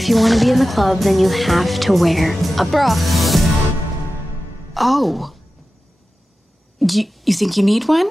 If you want to be in the club, then you have to wear a bra. Oh. You, you think you need one?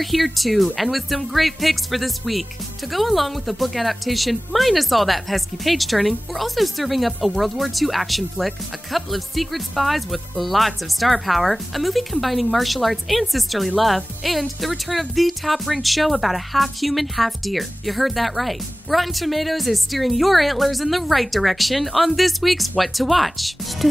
We're here too, and with some great picks for this week. To go along with the book adaptation, minus all that pesky page turning, we're also serving up a World War II action flick, a couple of secret spies with lots of star power, a movie combining martial arts and sisterly love, and the return of the top ranked show about a half human, half deer. You heard that right. Rotten Tomatoes is steering your antlers in the right direction on this week's What to Watch. Just do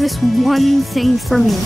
this one thing for me.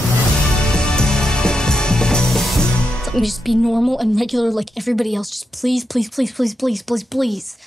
Just be normal and regular like everybody else. Just please, please, please, please, please, please, please.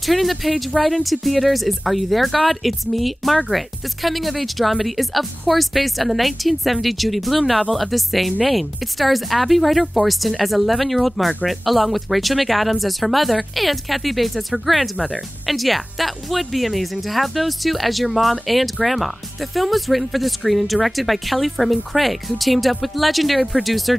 Turning the page right into theaters is Are You There, God? It's Me, Margaret. This coming of age dramedy is, of course, based on the 1970 Judy Blume novel of the same name. It stars Abby Ryder Fortson as 11 year old Margaret, along with Rachel McAdams as her mother and Kathy Bates as her grandmother. And yeah, that would be amazing to have those two as your mom and grandma. The film was written for the screen and directed by Kelly Fremon Craig, who teamed up with legendary producer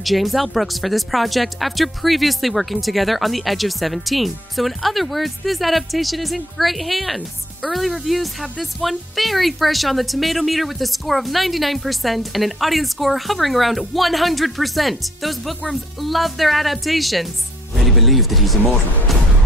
James L. Brooks for this project after previously working together on The Edge of 17. So, in other words, this adaptation is in great hands. Early reviews have this one very fresh on the tomato meter with a score of 99% and an audience score hovering around 100%. Those bookworms love their adaptations. Really believe that he's immortal.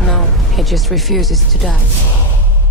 No, he just refuses to die.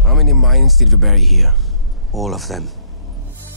How many minds did we bury here? All of them.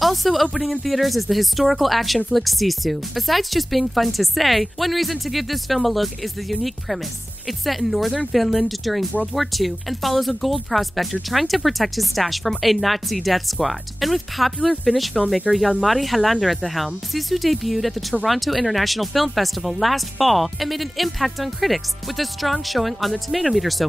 Also opening in theaters is the historical action flick Sisu. Besides just being fun to say, one reason to give this film a look is the unique premise. It's set in northern Finland during World War II and follows a gold prospector trying to protect his stash from a Nazi death squad. And with popular Finnish filmmaker Jalmari Helander at the helm, Sisu debuted at the Toronto International Film Festival last fall and made an impact on critics, with a strong showing on the tomato meter so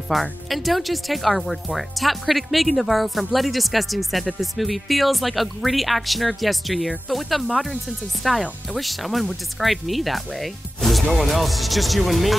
far. And don't just take our word for it. Top critic Meagan Navarro from Bloody Disgusting said that this movie feels like a gritty actioner of yesteryear, but with a modern sense of style. I wish someone would describe me that way. There's no one else. It's just you and me.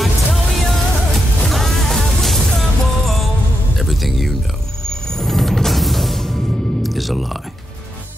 Everything you know is a lie.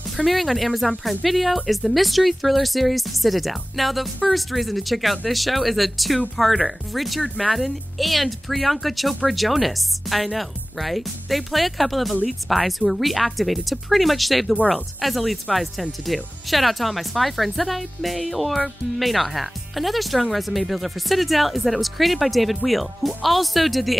Premiering on Amazon Prime Video is the mystery thriller series Citadel. Now, the first reason to check out this show is a two parter Richard Madden and Priyanka Chopra Jonas. I know, right? They play a couple of elite spies who are reactivated to pretty much save the world, as elite spies tend to do. Shout out to all my spy friends that I may or may not have. Another strong resume builder for Citadel is that it was created by David Weil, who also did the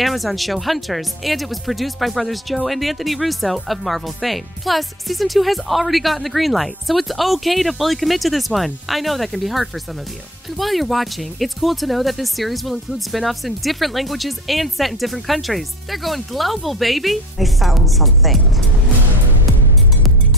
Amazon show Hunters, and it was produced by brothers Joe and Anthony Russo of Marvel fame. Plus, season 2 has already gotten the green light, so it's okay to fully commit to this one. I know that can be hard for some of you. And while you're watching, it's cool to know that this series will include spin offs in different languages and set in different countries. They're going global, baby! I found something.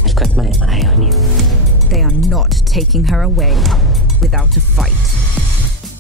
I've got my eye on you. They are not taking her away without a fight.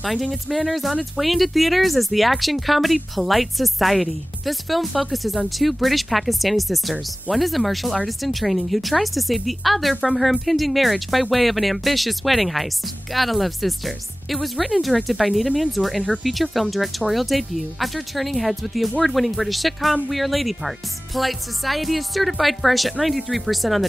Finding its manners on its way into theaters is the action comedy Polite Society. This film focuses on two British Pakistani sisters. One is a martial artist in training who tries to save the other from her impending marriage by way of an ambitious wedding heist. Gotta love sisters. It was written and directed by Nida Manzoor in her feature film directorial debut after turning heads with the award winning British sitcom We Are Lady Parts. Polite Society is certified fresh at 93% on the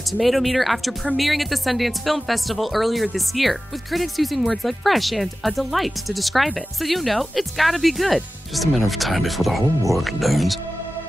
tomato meter after premiering at the Sundance Film Festival earlier this year, with critics using words like fresh and a delight to describe it. So you know it's gotta be good. Just a matter of time before the whole world learns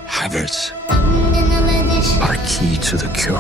habits are key to the cure.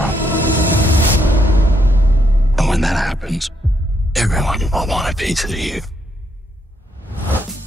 And when that happens, everyone will want a piece of you.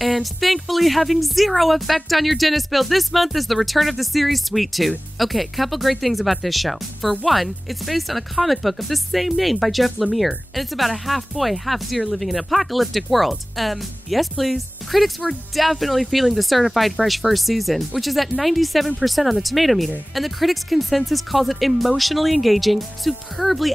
And thankfully, having zero effect on your dentist bill this month is the return of the series Sweet Tooth. Okay, couple great things about this show. For one, it's based on a comic book of the same name by Jeff Lemire, and it's about a half boy, half deer living in an apocalyptic world. Um, yes, please. Critics were definitely feeling the certified fresh first season, which is at 97% on the tomato meter, and the critics' consensus calls it emotionally engaging, superbly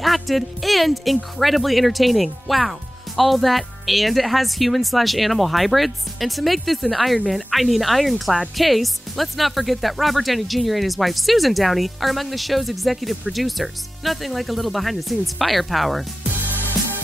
acted, and incredibly entertaining. Wow all that, and it has human slash animal hybrids. And to make this an Iron Man, I mean ironclad case, let's not forget that Robert Downey Jr. and his wife Susan Downey are among the show's executive producers. Nothing like a little behind the scenes firepower.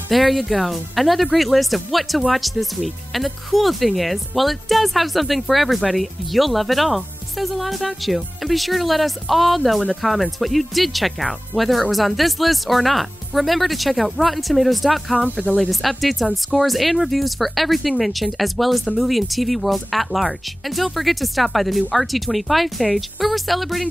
There you go. Another great list of what to watch this week. And the cool thing is, while it does have something for everybody, you'll love it all. Says a lot about you. And be sure to let us all know in the comments what you did check out, whether it was on this list or not. Remember to check out RottenTomatoes.com for the latest updates on scores and reviews for everything mentioned, as well as the movie and TV world at large. And don't forget to stop by the new RT25 page, where we're celebrating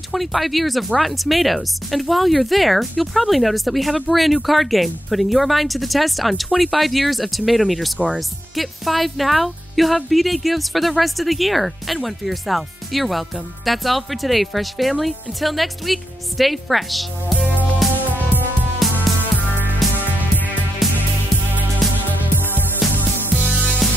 25 years of Rotten Tomatoes. And while you're there, you'll probably notice that we have a brand new card game, putting your mind to the test on 25 years of Tomato Meter scores. Get five now You'll have B Day gifts for the rest of the year and one for yourself. You're welcome. That's all for today, Fresh Family. Until next week, stay fresh.